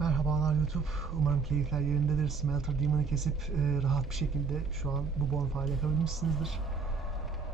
Merhabalar YouTube. Umarım keyifler yerindedir. Smelter Demon'ı kesip e, rahat bir şekilde şu an bu bonfire yakabilmişsinizdir.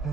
E,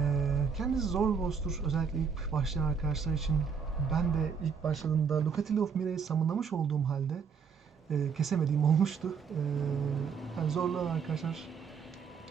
kendisi zor bir boss'tur. Özellikle ilk başlayan arkadaşlar için. Ben de ilk başladığımda Lucatili of Mira'yı summonlamış olduğum halde e, kesemediğim olmuştu. E, yani zorlu olan arkadaşlar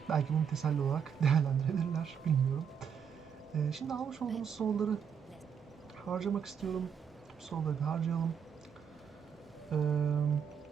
belki bunu teselli olarak değerlendirebilirler. Bilmiyorum. E, şimdi almış olduğumuz soul'ları harcamak istiyorum. Soul'ları bir harcayalım. Ee,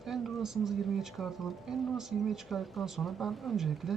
Endurance'ımızı 20'ye çıkartalım. Endurance'ı 20'ye çıkarttıktan sonra ben öncelikle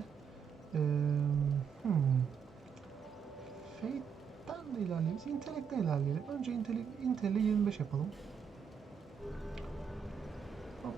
ee, hmm, Fate'den de ilerleyelim. Intellect'ten ilerleyelim. Önce Intelli, Intelli 25 yapalım. Hop.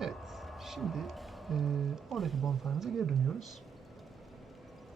Evet. Şimdi ee, oradaki bonfire'ımıza geri dönüyoruz.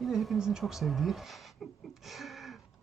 Yine hepinizin çok sevdiği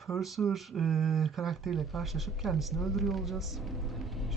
Pursuer e, karakteriyle karşılaşıp kendisini öldürüyor olacağız.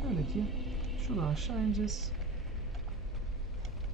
Şöyle ki şuradan aşağı ineceğiz.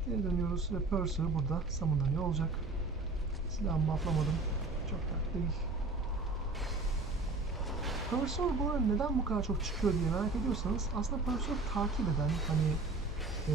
Geri dönüyoruz ve Pursuer burada summonlanıyor olacak. Silahımı bufflamadım. Çok dert değil. Pursuer bu arada neden bu kadar çok çıkıyor diye merak ediyorsanız aslında Pursuer takip eden hani e,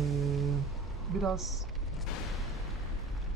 biraz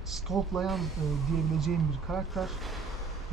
stalklayan e, diyebileceğim bir karakter.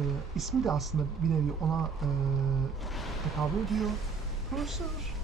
E, ismi de aslında bir nevi ona e, tekabül ediyor. Pursuer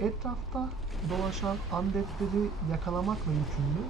etrafta dolaşan undeadleri yakalamakla yükümlü,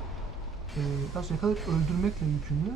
e, daha yakalayıp öldürmekle yükümlü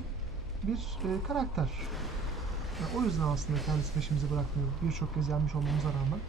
bir e, karakter. Yani o yüzden aslında kendisi peşimizi bırakmıyor. Birçok kez yenmiş olmamıza rağmen.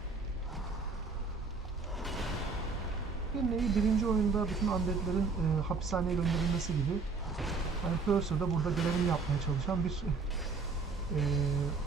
Bir nevi birinci oyunda bütün undeadlerin e, hapishaneye gönderilmesi gibi Purser da burada görevini yapmaya çalışan bir e,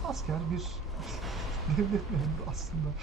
asker, bir devlet memuru aslında.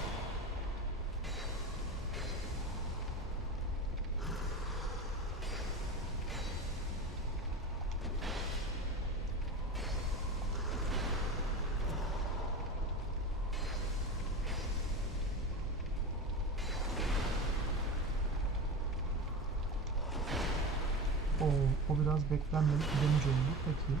O, o biraz beklenmedik bir oldu. Peki.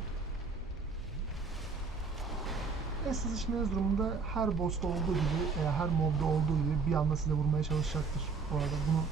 E sızışmanız durumunda her boss'ta olduğu gibi veya her mobda olduğu gibi bir anda size vurmaya çalışacaktır. Bu arada bunu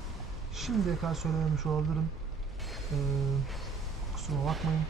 şimdiye kadar söylememiş olabilirim. Ee, kusura bakmayın.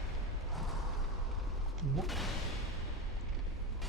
Hop.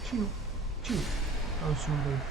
Chill. Chill. Ölçümdeyim.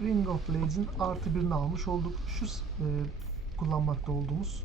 Ring of Blades'in artı birini almış olduk. Şu e, kullanmakta olduğumuz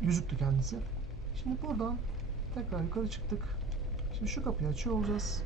yüzüktü kendisi. Şimdi buradan tekrar yukarı çıktık. Şimdi şu kapıyı açıyor olacağız.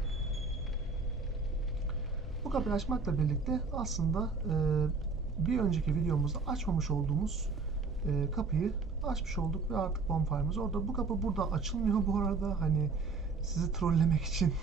Bu kapıyı açmakla birlikte aslında e, bir önceki videomuzda açmamış olduğumuz e, kapıyı açmış olduk ve artık bonfire'ımız orada. Bu kapı burada açılmıyor bu arada. Hani sizi trollemek için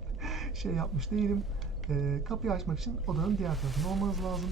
şey yapmış değilim. E, kapıyı açmak için odanın diğer tarafında olmanız lazım.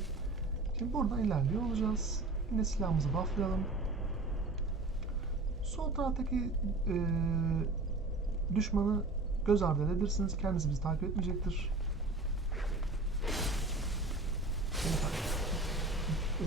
Şimdi buradan ilerliyor olacağız. Yine silahımızı bufflayalım. Sol taraftaki e, düşmanı göz ardı edebilirsiniz. Kendisi bizi takip etmeyecektir.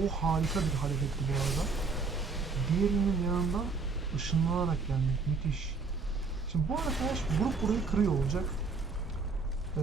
O harika bir hareketti bu arada. Diğerinin yanından ışınlanarak gelmek müthiş. Şimdi bu arkadaş vurup burayı kırıyor olacak. Ee,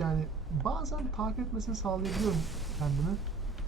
yani bazen takip etmesini sağlayabiliyorum kendimi.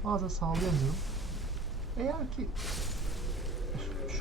Bazen sağlayamıyorum. Eğer ki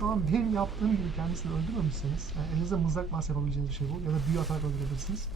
şu an benim yaptığım gibi kendisini öldürmemişseniz, yani elinizde mızrak mas yapabileceğiniz bir şey bu ya da büyü atarak öldürebilirsiniz.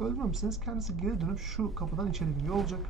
Öldürmemişseniz kendisi geri dönüp şu kapıdan içeri giriyor olacak.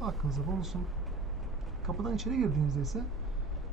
Aklınızda bulunsun. Kapıdan içeri girdiğinizde ise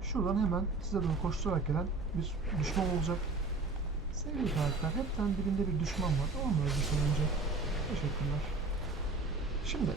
şuradan hemen size doğru koşturarak gelen bir düşman olacak. Sevgili karakter, hepten birinde bir düşman var. Onu öldürsen önce? Teşekkürler. Şimdi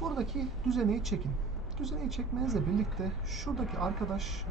buradaki düzeneyi çekin. Düzeneyi çekmenizle birlikte şuradaki arkadaş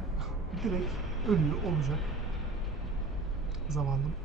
direkt ölüyor olacak. Zavallım.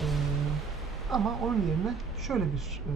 Ee, ama onun yerine şöyle bir e,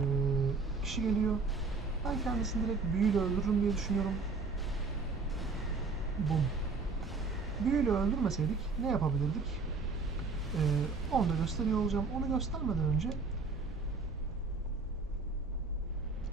kişi geliyor. Ben kendisini direkt büyüyle öldürürüm diye düşünüyorum. Bum. Büyüyle öldürmeseydik ne yapabilirdik? Ee, onu da gösteriyor olacağım. Onu göstermeden önce e, Ee,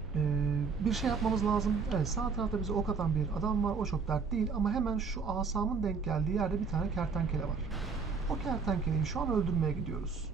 bir şey yapmamız lazım. Evet sağ tarafta bize ok atan bir adam var. O çok dert değil ama hemen şu asamın denk geldiği yerde bir tane kertenkele var. O kertenkeleyi şu an öldürmeye gidiyoruz.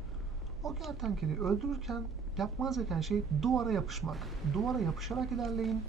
O kertenkeleyi öldürürken yapmanız gereken şey duvara yapışmak. Duvara yapışarak ilerleyin.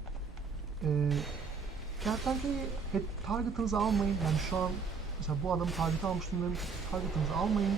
Ee, kertenkeleyi hep targetınızı almayın. Yani şu an mesela bu adamı target almış durumdayım. Targetınızı almayın.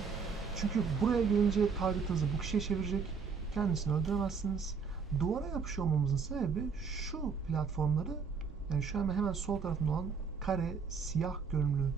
Çünkü buraya gelince targetınızı bu kişiye çevirecek. Kendisini öldüremezsiniz. Duvara yapışıyor olmamızın sebebi şu platformları yani şu hemen hemen sol tarafında olan kare siyah görünümlü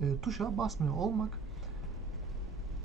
e, tuşa basmıyor olmak.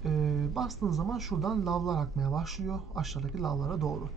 E, bastığınız zaman şuradan lavlar akmaya başlıyor aşağıdaki lavlara doğru.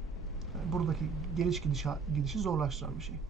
Yani buradaki geliş gidişi, gidişi zorlaştıran bir şey.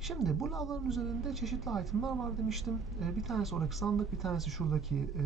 Şimdi bu lavların üzerinde çeşitli itemler var demiştim. E, bir tanesi oradaki sandık, bir tanesi şuradaki e,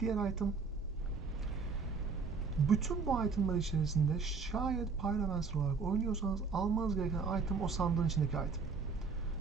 diğer item. Bütün bu itemler içerisinde şayet Pyromancer olarak oynuyorsanız almanız gereken item o sandığın içindeki item.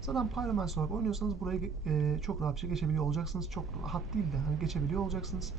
Zaten Pyromancer olarak oynuyorsanız burayı e, çok rahat bir şekilde geçebiliyor olacaksınız. Çok rahat değil de hani geçebiliyor olacaksınız.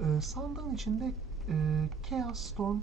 E, sandığın içinde e, Chaos Storm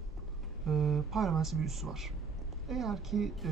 e, Pyromancer büyüsü var. Eğer ki e,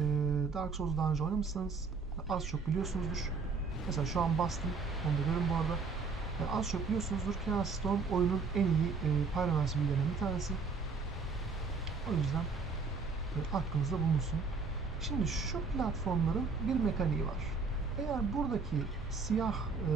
Dark Souls'u daha önce oynamışsanız az çok biliyorsunuzdur. Mesela şu an bastım. Onu da görün bu arada. Yani az çok biliyorsunuzdur Chaos Storm oyunun en iyi e, Pyromancer büyülerinden bir tanesi. O yüzden e, aklınızda bulunsun. Şimdi şu platformların bir mekaniği var. Eğer buradaki siyah e,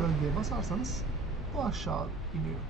bölgeye basarsanız bu aşağı iniyor.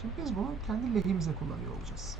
Şimdi biz bunu kendi lehimize kullanıyor olacağız.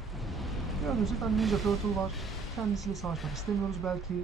Gördüğünüz gibi Ninja Turtle var. Kendisiyle savaşmak istemiyoruz belki.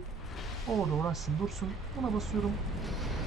O orada uğraşsın dursun. Buna basıyorum.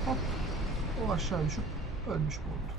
Hop. O aşağı düşüp ölmüş bulundu.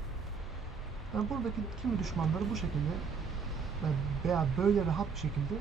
Yani buradaki kimi düşmanları bu şekilde veya böyle rahat bir şekilde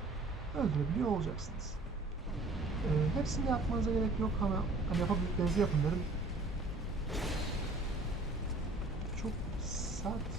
öldürebiliyor olacaksınız. Ee, hepsini yapmanıza gerek yok ama hani yapabildiklerinizi yapın derim. Çok sert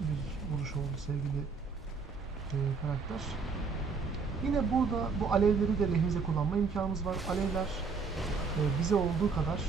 bir vuruş oldu sevgili e, karakter. Yine burada bu alevleri de lehimize kullanma imkanımız var. Alevler e, bize olduğu kadar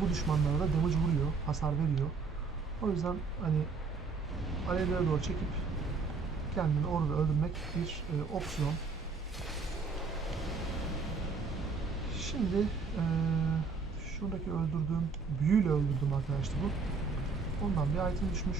bu düşmanlara da damage vuruyor, hasar veriyor. O yüzden hani alevlere doğru çekip kendini orada öldürmek bir e, opsiyon. Şimdi e, şuradaki öldürdüğüm, büyüyle öldürdüğüm arkadaştı bu. Ondan bir item düşmüş.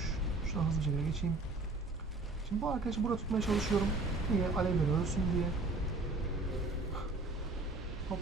Şuna hızlıca geçeyim. Şimdi bu arkadaşı burada tutmaya çalışıyorum. Niye? Alevleri ölsün diye. Hop.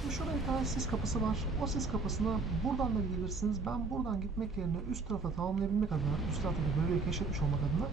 Şimdi şurada bir tane sis kapısı var. O sis kapısına buradan da gidebilirsiniz. Ben buradan gitmek yerine üst tarafa tamamlayabilmek adına, üst taraftaki bölgeyi keşfetmiş olmak adına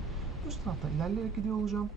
üst tarafta ilerleyerek gidiyor olacağım.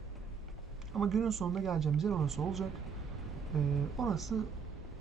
Ama günün sonunda geleceğimiz yer orası olacak. Ee, orası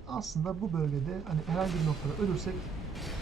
aslında bu bölgede hani herhangi bir noktada ölürsek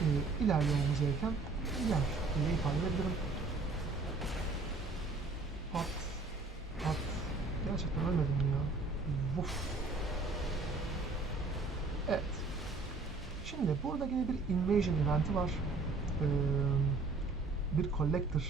e, ilerlememiz gereken yer diye ifade edebilirim. Pat, pat. Gerçekten ölmedim ya. Vuf. Evet. Şimdi burada yine bir invasion eventi var. Ee, bir collector,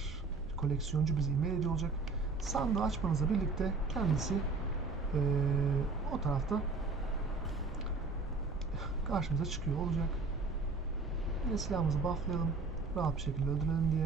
koleksiyoncu bizi invade ediyor olacak. Sandığı açmanızla birlikte kendisi ee, o tarafta karşımıza çıkıyor olacak. Yine silahımızı bufflayalım. Rahat bir şekilde öldürelim diye.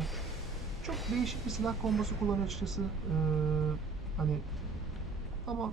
Çok değişik bir silah kombosu kullanıyor açıkçası. Ee, hani ama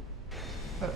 evet.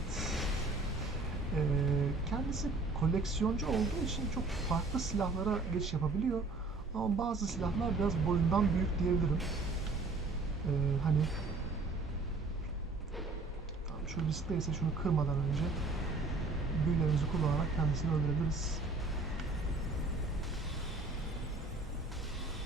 Ee, kendisi koleksiyoncu olduğu için çok farklı silahlara geçiş yapabiliyor. Ama bazı silahlar biraz boyundan büyük diyebilirim. Ee, hani şu riskteyse şunu kırmadan önce büyülerimizi kullanarak kendisini öldürebiliriz.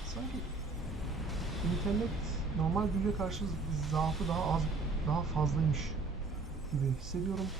Sanki intellekt normal büyüye karşı zaafı daha az, daha fazlaymış gibi hissediyorum.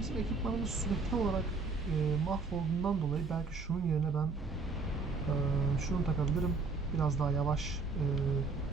Bizim ekipmanımız sürekli olarak e, mahvolduğundan dolayı belki şunun yerine ben e, şunu takabilirim. Biraz daha yavaş e,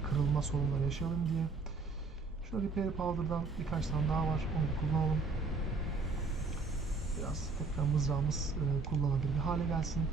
kırılma sorunları yaşayalım diye. Şöyle Repair Powder'dan birkaç tane daha var. Onu kullanalım. Biraz tekrar mızrağımız e, kullanılabilir bir hale gelsin.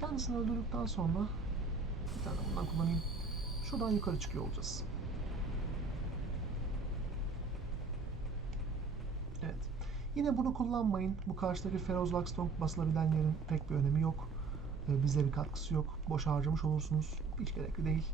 Kendisini öldürdükten sonra bir tane bundan kullanayım. Şuradan yukarı çıkıyor olacağız. Evet. Yine bunu kullanmayın. Bu karşıdaki Feroz Luxstone basılabilen yerin pek bir önemi yok. E, bize bir katkısı yok. Boş harcamış olursunuz. Hiç gerekli değil.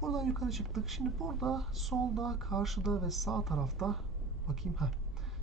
Buradan yukarı çıktık. Şimdi burada solda, karşıda ve sağ tarafta bakayım ha.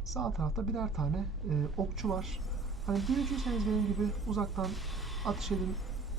Sağ tarafta birer tane e, okçu var. Hani büyücüyseniz benim gibi uzaktan atış edin,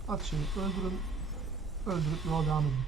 atış edin, öldürün, öldürüp yola devam edin.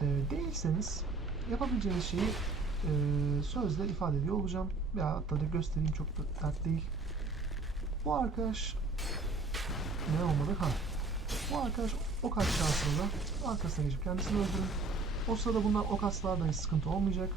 E, değilseniz yapabileceğiniz şeyi e, sözle ifade ediyor olacağım. Veya hatta da göstereyim çok da dert değil. Bu arkadaş ne olmadı? Ha. Bu arkadaş ok atacağı sırada arkasına geçip kendisini öldürün. O sırada bunlar ok atsalar sıkıntı olmayacak.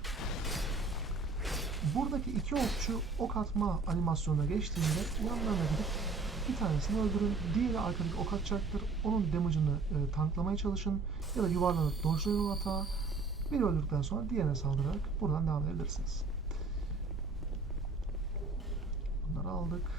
Buradaki iki okçu ok atma animasyonuna geçtiğinde yanlarına gidip bir tanesini öldürün. Diğeri arkadaki ok atacaktır. Onun damage'ını e, tanklamaya çalışın. Ya da yuvarlanıp dojlayın o hata. Biri öldürdükten sonra diğerine saldırarak buradan devam edebilirsiniz. Bunları aldık.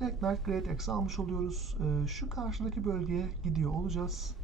Black Knight Great Axe almış oluyoruz. Ee, şu karşıdaki bölgeye gidiyor olacağız.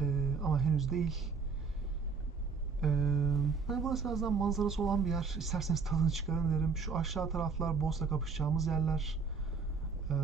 Ee, ama henüz değil. Ee, hani burası birazdan manzarası olan bir yer. İsterseniz tadını çıkarın derim. Şu aşağı taraflar boss'la kapışacağımız yerler. Ee,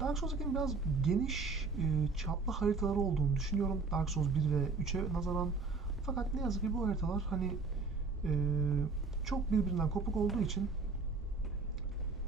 Dark Souls 2'nin biraz geniş e, çaplı haritaları olduğunu düşünüyorum. Dark Souls 1 ve 3'e nazaran. Fakat ne yazık ki bu haritalar hani e, çok birbirinden kopuk olduğu için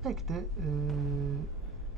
pek de e,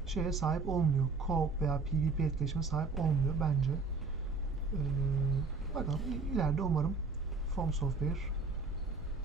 şeye sahip olmuyor. Co-op veya PvP etkileşime sahip olmuyor bence. E, bakalım ileride umarım From Software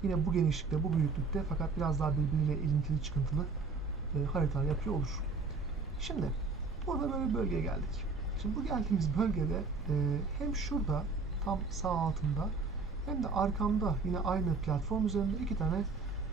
yine bu genişlikte, bu büyüklükte fakat biraz daha birbiriyle ilintili çıkıntılı e, haritalar yapıyor olur. Şimdi burada böyle bir bölgeye geldik. Şimdi bu geldiğimiz bölgede e, hem şurada tam sağ altında hem de arkamda yine aynı platform üzerinde iki tane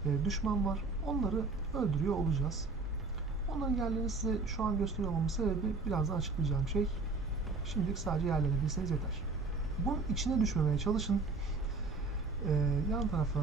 e, düşman var. Onları öldürüyor olacağız. Onların yerlerini size şu an gösteriyor olmamın sebebi birazdan açıklayacağım şey. Şimdilik sadece yerlerini bilseniz yeter. Bunun içine düşmemeye çalışın. E, yan tarafa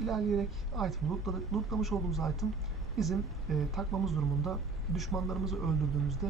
ilerleyerek item lootladık. Lootlamış olduğumuz item bizim e, takmamız durumunda düşmanlarımızı öldürdüğümüzde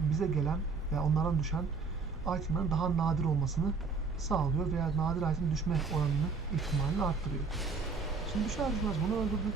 bize gelen veya onlardan düşen itemlerin daha nadir olmasını sağlıyor veya nadir item düşme oranını ihtimalini arttırıyor. Şimdi düşer düşmez bunu öldürdük.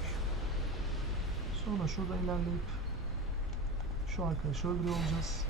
Sonra şuradan ilerleyip şu arkadaşı öldürüyor olacağız.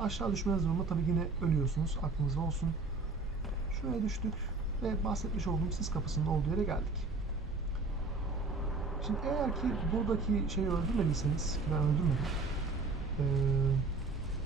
Aşağı düşmeniz durumunda tabii yine ölüyorsunuz. Aklınızda olsun. Şuraya düştük ve bahsetmiş olduğum sis kapısının olduğu yere geldik. Şimdi eğer ki buradaki şeyi öldürmediyseniz, ki ben öldürmedim, eee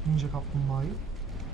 Ninja Kaplumbağa'yı,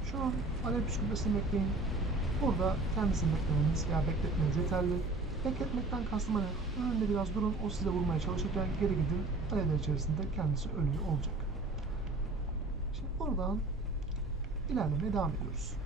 şu an alev püskürtmesini bekleyin. Burada kendisini beklemeniz veya bekletmeniz yeterli. Bekletmekten kastım hani önünde biraz durun, o size vurmaya çalışırken geri gidin, alevler içerisinde kendisi ölüyor olacak. Şimdi buradan ilerlemeye devam ediyoruz.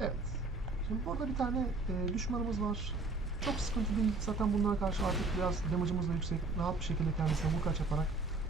Evet. Şimdi burada bir tane e, düşmanımız var. Çok sıkıntı değil. Zaten bunlara karşı artık biraz damage'ımız da yüksek. Rahat bir şekilde kendisine vurkaç yaparak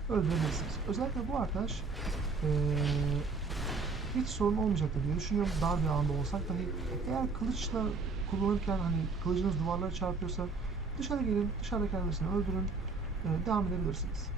öldürebilirsiniz. Özellikle bu arkadaş e, hiç sorun olmayacaktır diye düşünüyorum. Dar bir anda olsak dahi eğer kılıçla kullanırken hani kılıcınız duvarlara çarpıyorsa dışarı gelin, dışarıda kendisini öldürün. e, devam edebilirsiniz.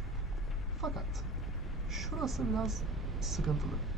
Fakat şurası biraz sıkıntılı.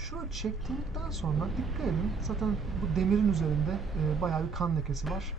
Şunu çektirdikten sonra dikkat edin. Zaten bu demirin üzerinde e, bayağı bir kan lekesi var.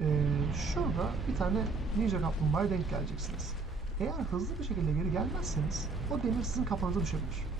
E, şurada bir tane ninja kaplumbağaya denk geleceksiniz. Eğer hızlı bir şekilde geri gelmezseniz o demir sizin kafanıza düşebilir.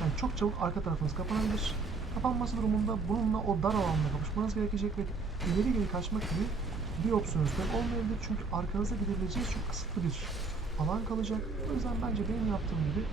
Yani çok çabuk arka tarafınız kapanabilir. Kapanması durumunda bununla o dar alanda kapışmanız gerekecek ve ileri geri kaçmak gibi bir opsiyonunuz olmayabilir. Çünkü arkanıza gidebileceğiniz çok kısıtlı bir alan kalacak. O yüzden bence benim yaptığım gibi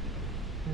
e,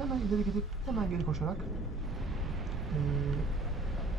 hemen ileri gidip hemen geri koşarak e,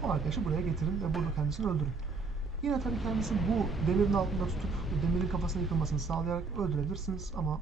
o arkadaşı buraya getirin ve burada kendisini öldürün. Yine tabii kendisi bu demirin altında tutup demirin kafasına yıkılmasını sağlayarak öldürebilirsiniz ama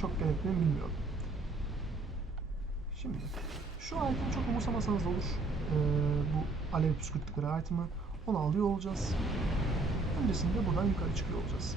çok gerekli mi bilmiyorum. Şimdi şu itemi çok umursamasanız olur. E, bu alev püskürttükleri itemi onu alıyor olacağız. Öncesinde buradan yukarı çıkıyor olacağız.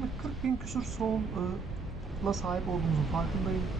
Şimdi 40 bin küsur soul'la sahip olduğumuzun farkındayım.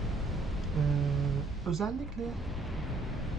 Ee, özellikle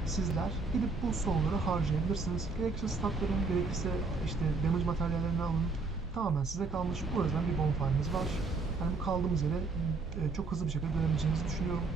sizler gidip bu soul'ları harcayabilirsiniz. Gerekirse statların, gerekirse işte damage materyallerini alın. Tamamen size kalmış. Bu yüzden bir bonfire'ımız var. hani bu kaldığımız yere e, çok hızlı bir şekilde dönebileceğimizi düşünüyorum.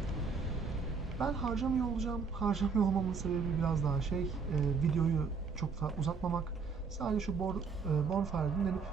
Ben harcamıyor olacağım. Harcamıyor olmamın sebebi biraz daha şey, e, videoyu çok da uzatmamak. Sadece şu bor, e, bonfire dinlenip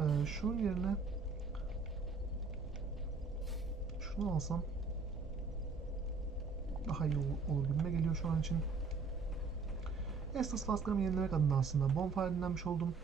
e, şunun yerine şunu alsam daha iyi ol- olur gibime geliyor şu an için. Estus flasklarımı yenilemek adına aslında bonfire dinlenmiş oldum.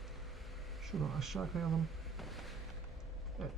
Şuradan aşağı kayalım. Evet.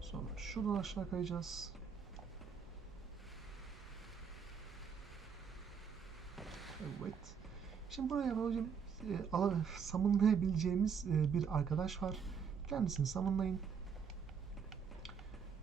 Sonra şuradan aşağı kayacağız. Evet. Şimdi buraya yapabileceğim, e, ala- summonlayabileceğimiz e, bir arkadaş var. Kendisini summonlayın.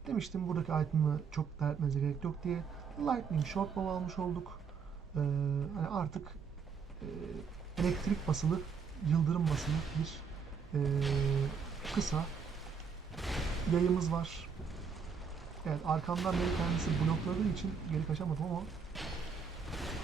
Demiştim buradaki item'ı çok dert etmenize gerek yok diye. Lightning Short Bow almış olduk. Ee, hani artık e, elektrik basılı, yıldırım basılı bir e, kısa yayımız var. Evet arkamdan beni kendisi blokladığı için geri kaçamadım ama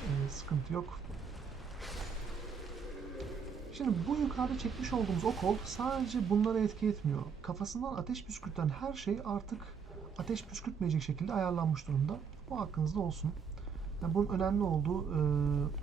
e, sıkıntı yok. Şimdi bu yukarıda çekmiş olduğumuz o kol sadece bunlara etki etmiyor. Kafasından ateş püskürten her şey artık ateş püskürtmeyecek şekilde ayarlanmış durumda. Bu aklınızda olsun. Yani bunun önemli olduğu e,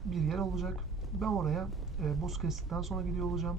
bir yer olacak. Ben oraya e, boss kestikten sonra gidiyor olacağım.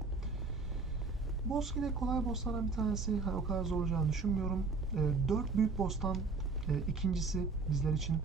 Boss yine kolay bosslardan bir tanesi. Hani o kadar zor olacağını düşünmüyorum. E, 4 büyük boss'tan e, ikincisi bizler için.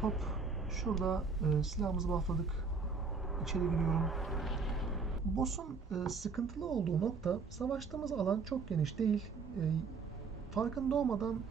Hop. Şurada e, silahımızı buffladık. İçeri giriyorum. Boss'un e, sıkıntılı olduğu nokta savaştığımız alan çok geniş değil. E, farkında olmadan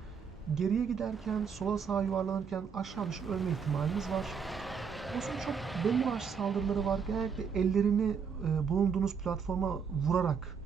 geriye giderken, sola sağa yuvarlanırken aşağı düşüp ölme ihtimalimiz var. Boss'un çok belli başlı saldırıları var. Genellikle ellerini e, bulunduğunuz platforma vurarak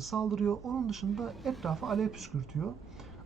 saldırıyor. Onun dışında etrafa alev püskürtüyor.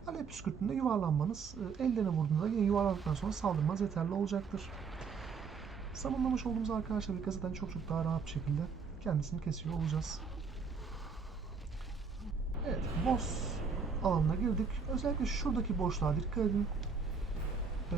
Alev püskürttüğünde yuvarlanmanız, ellerine vurduğunda yine yuvarlandıktan sonra saldırmanız yeterli olacaktır. Savunmamış olduğumuz arkadaşlar birlikte zaten çok çok daha rahat bir şekilde kendisini kesiyor olacağız. Evet, boss alanına girdik. Özellikle şuradaki boşluğa dikkat edin. Ee,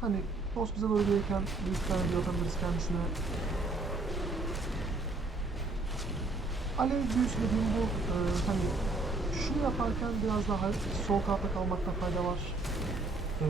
hani boss bize doğru gelirken bir iki tane bir atabiliriz kendisine. Alev büyüsü dediğim bu e, hani şunu yaparken biraz daha sol tarafta kalmakta fayda var. Ee,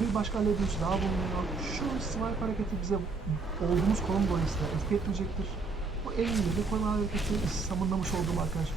bir başka büyüsü daha bulunuyor. Şu swipe hareketi bize olduğumuz konum dolayısıyla etki etmeyecektir. Bu en iyi koyma hareketi samınlamış olduğum arkadaş.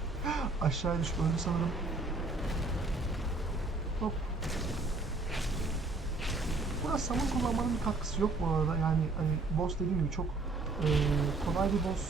Aşağıya düşüp öldü sanırım. Hop. Burada summon kullanmanın bir katkısı yok bu arada. Yani hani boss dediğim gibi çok e, kolay bir boss.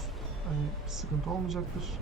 Hani sıkıntı olmayacaktır.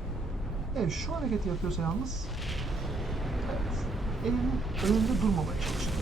Evet şu hareketi yapıyorsa yalnız elinin önünde durmamaya çalışıyor.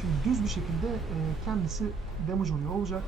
Çünkü düz bir şekilde e, kendisi damage oluyor olacak.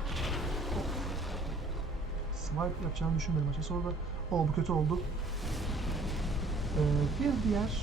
Swipe yapacağını düşünmedim açıkçası orada. O bu kötü oldu. Ee, bir diğer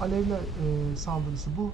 alevle e, saldırısı bu.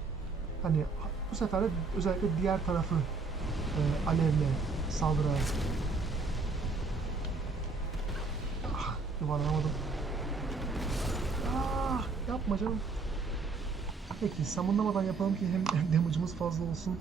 Hani bu sefer de özellikle diğer tarafı e, alevle saldırarak ah, yuvarlanamadım. Ah, yapma canım. Peki samınlamadan yapalım ki hem damage'ımız fazla olsun.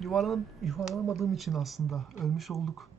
Yuvarlan, yuvarlanamadığım için aslında ölmüş olduk.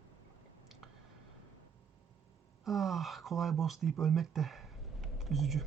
Ah, kolay boss deyip ölmek de üzücü.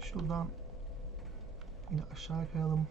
Şuradan yine aşağıya kayalım.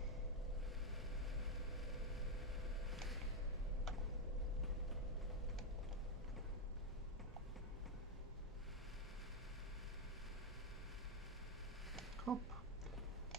Hop.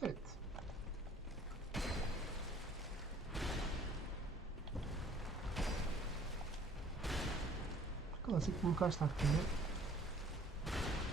Evet. Klasik vurkaç taktiğiyle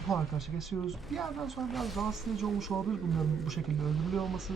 bu arkadaşı kesiyoruz. Bir yerden sonra biraz rahatsız edici olmuş olabilir bunların bu şekilde öldürülüyor olması.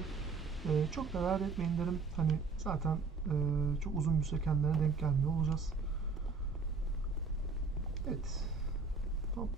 Ee, çok da dert etmeyin derim. Hani zaten e, çok uzun bir denk gelmiyor olacağız. Evet. Hop.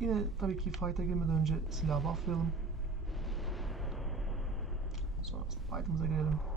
Yine tabii ki fight'a girmeden önce silahı bufflayalım. Sonra fight'ımıza girelim.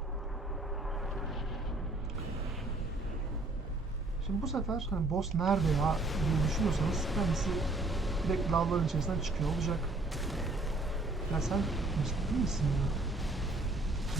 Şimdi bu sefer hani boss nerede ya diye düşünüyorsanız kendisi direkt lavların içerisinden çıkıyor olacak. Ya sen ciddi misin ya?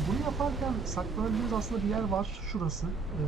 Bunu yaparken saklanabildiğiniz aslında bir yer var. Şurası. Ee,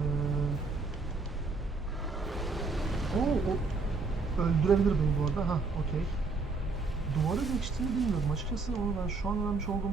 Oo, o öldürebilir beni bu arada. Ha, okey. Duvarı geçtiğini bilmiyordum açıkçası. Onu ben şu an öğrenmiş oldum.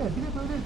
Evet, bir de böyle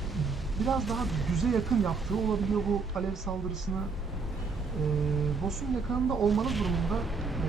biraz daha düze yakın yaptığı olabiliyor bu alev saldırısını. Ee, boss'un yakınında olmanız durumunda e,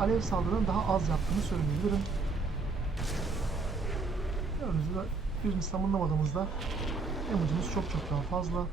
alev saldırının daha az yaptığını söyleyebilirim. Gördüğünüz gibi birini summonlamadığımızda damage'ımız çok çok daha fazla. Orada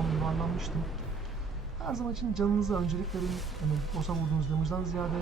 onu yuvarlanmıştım. Her zaman için canınıza öncelik verin. Yani boss'a vurduğunuz damage'dan ziyade.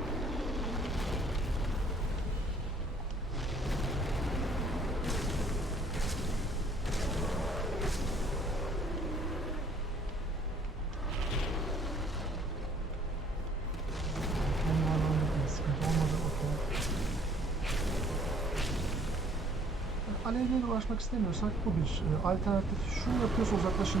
Uğraşmak istemiyorsak bu bir e, alternatif. Şunu yapıyorsa uzaklaşın.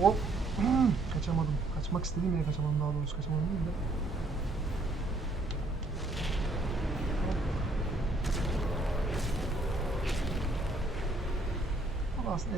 Hop. Kaçamadım. Kaçmak istediğim yere kaçamadım daha doğrusu. Kaçamadım değil de.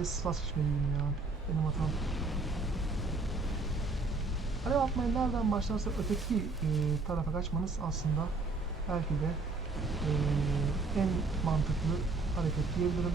Esas seçmeliyim ya. Benim hatam. Alev atmaya nereden başlarsa öteki e, tarafa kaçmanız aslında belki de e, en mantıklı hareket diyebilirim.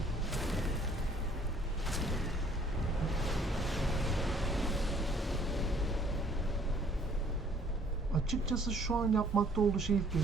Açıkçası şu an yapmakta olduğu şey ilk kez.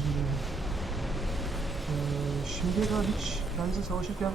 Ee, şimdiye kadar hiç kendisi savaşırken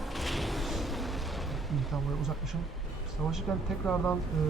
İyi tamam buraya uzaklaşın. Savaşırken tekrardan ee,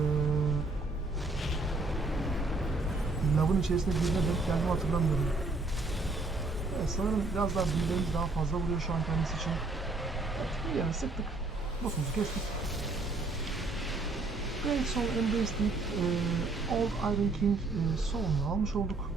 lavın içerisine birine denk geldiğimi hatırlamıyorum. Evet, sanırım biraz daha bildiğimiz daha fazla vuruyor şu an kendisi için. Evet, bir sıktık. Boss'umuzu kestik. Great Soul Embrace deyip e, Old Iron King e, Soul'unu almış olduk.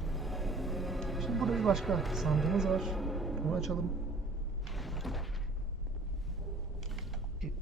Şimdi burada bir başka sandığımız var. Bunu açalım. Evet.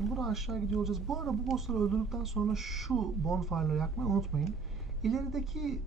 Şimdi buradan aşağı gidiyor olacağız. Bu arada bu bossları öldürdükten sonra şu bonfire'ları yakmayı unutmayın. İlerideki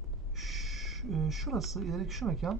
e, şurası, ilerideki şu mekan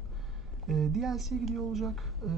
e, DLC'ye gidiyor olacak. E,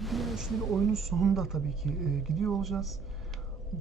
DLC'leri oyunun sonunda tabii ki e, gidiyor olacağız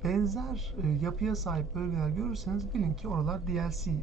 benzer e, yapıya sahip bölgeler görürseniz bilin ki oralar DLC e,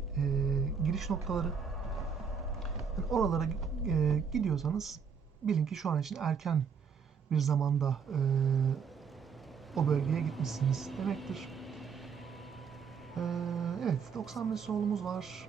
giriş noktaları. Yani oralara e, gidiyorsanız bilin ki şu an için erken bir zamanda e, o bölgeye gitmişsiniz demektir. E, evet 95 solumuz var.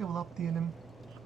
Level up diyelim.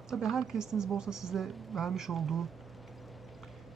Tabi her kestiğiniz boss'a size vermiş olduğu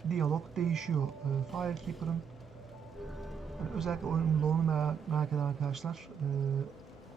diyalog değişiyor. E, Firekeeper'ın yani özellikle oyunun lore'unu merak, merak eden arkadaşlar e,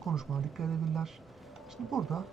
konuşmana dikkat edebilirler. Şimdi burada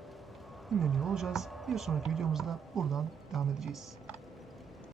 dinleniyor olacağız. Bir sonraki videomuzda buradan devam edeceğiz.